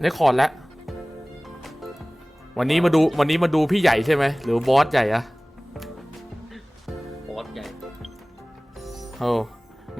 ในคอร์ดแล้ววันนี้มาดูวันนี้มาดูพี่ใหญ่ใช่ไหมหรือบอสใหญ่อะบอสใหญ่โอ้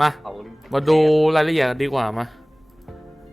มาเอามาดูรายละเอียดกันดีกว่ามา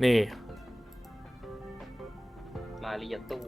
นี่รายละเอียดตู้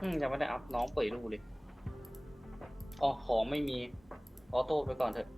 อืมยังไม่ได้อัพน้องเปิดรูเลยอ๋อของไม่มีออโต้ไปก่อนเถอะ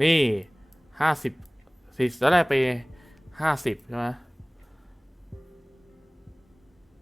นี่ห้าสิบสิแล้วได้ไปห้าสิบใช่ไหม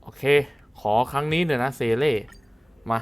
โอเค ขอครั้งนี้หน่อยนะเซเล่มา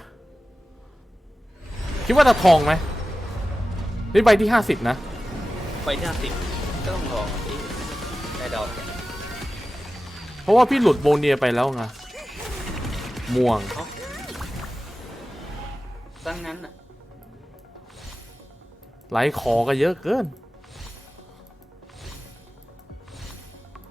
คิดว่าจะทองไหมนี่ใบที่ห้าสิบนะไปที่ห้าสิบก็ต้องรอที่ได้ดอกเพราะว่าพี่หลุดโบเนียไปแล้วไงม่วงดังนั้นอะ ไหลคอก็เยอะเกิน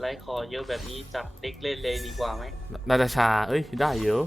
ไล่คอเยอะแบบนี้จับเด็กเล่นเลยดีกว่าไหมนาตาชา เอ้ย ได้เยอะ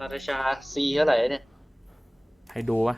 นาตาชาซีเท่าไหร่เนี่ยให้ดูวะ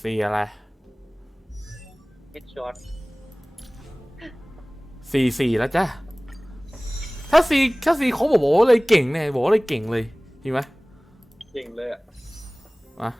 สีอะไรเฮดช็อตสี่สี่แล้วจ้ะถ้าสีถ้าสีเขาบอกว่าเลยเก่งเนี่ยบอกว่าเลยเก่งเลยจริงไหมเก่งเลยอะ มา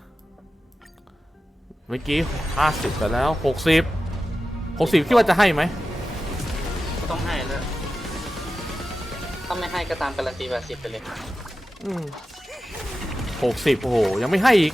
เมื่อกี้ห้าสิบไปแล้วหกสิบหกสิบคิดว่าจะให้ไหมก็ต้องให้แล้วถ้าไม่ให้ก็ตามการันตีแบบสิบไปเลยหกสิบโอ้โห ยังไม่ให้อีก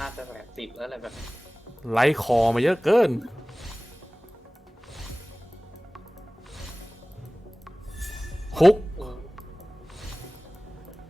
น่าจะแบบสิบแล้วอะไรแบบนี้ไลค์คอมาเยอะเกิน คุกเออ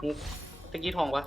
มุกตะกี้ทองปะ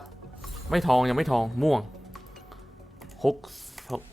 ไม่ทองยังไม่ทองม่วงฮุก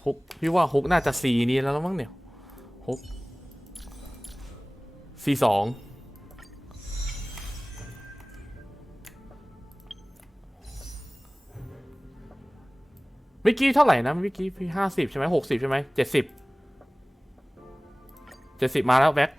ฮุกพี่ว่าฮุกน่าจะสีนี้แล้วมั้งเนี่ยฮุกสีสองเมื่อกี้เท่าไหร่นะเมื่อกี้พี่ห้าสิบใช่ไหมหกสิบใช่ไหมเจ็ดสิบเจ็ดสิบมาแล้วแบ็ค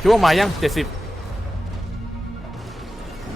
คิดว่ามายังเจ็ดสิบ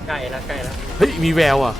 ใกล้แล้วใกล้แล้วเฮ้ยมีแววอะ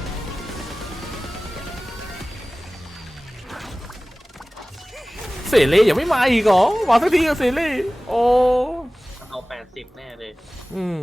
เซเล่ยังไม่มาอีกเหรอมาสักทีกับเซเล่โอ้เอาแปดสิบแน่เลยอืม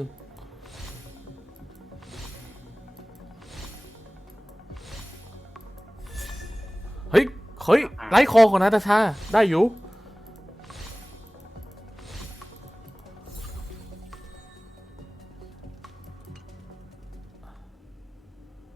เฮ้ยเฮ้ยไล่คอของนาตาชาได้อยู่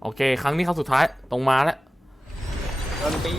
โอเค ครั้งนี้ครั้งสุดท้ายตรงมาแล้วการันตี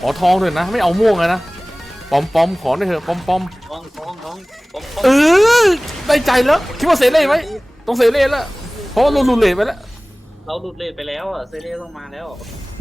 ขอทองเถอะนะ ไม่เอาม่วงเลยนะปอมปอมขอหน่อยเถอะปอมปอมทองทองทองปอมปอมเออได้ใจแล้วคิดว่าเซเล่ไหมต้องเซเล่แล้วเพราะว่าเราลุนเลทไปแล้วเราหลุดเลทไปแล้วอะเซเล่ต้องมาแล้ว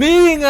นี่ไง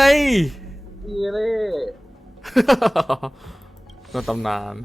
เซเล่นตำนาน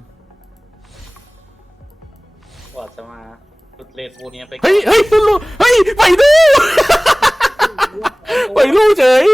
เลทฟูเนี้ยไปเฮ้ยเฮ้ยลุเฮ้ยไปดูไปดูเฉย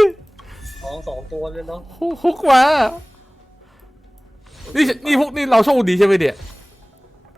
ทองสองตัวเลยเนาะฮุฮุกมานี่นี่พวกนี่เราโชคดีใช่ไหมเดี๋ย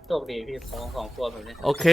โชคดีพี่ทองสองตัวแบบนี้โอเค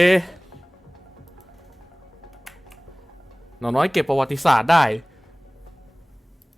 หน่อน้อยเก็บประวัติศาสตร์ได้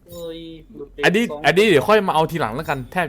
เฮ้ยหลุดเลทอันนี้สงอันนี้เดี๋ยวค่อยมาเอาทีหลังแล้วกันแทบ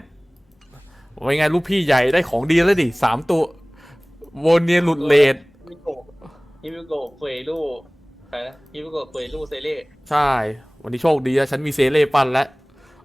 ว่าไงลูกพี่ใหญ่ได้ของดีแล้วดิสามตัวโวเนียหลุดเลด ฮิมิโกะฮิมิโกะเฟยลูใครนะฮิมิโกะเฟยลูเซเล่ใช่ วันนี้โชคดีนะฉันมีเซเล่ปันแล้ว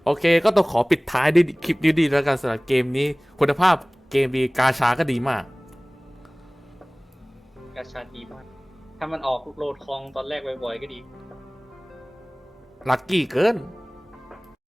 โอเค ก็ต้องขอปิดท้ายด้วยคลิปดีๆแล้วกันสำหรับเกมนี้ คุณภาพเกมดีกาชาก็ดีมาก กาชาดีมากถ้ามันออกโหลดคลองตอนแรกบ่อยๆก็ดี ลัคกี้เกินเ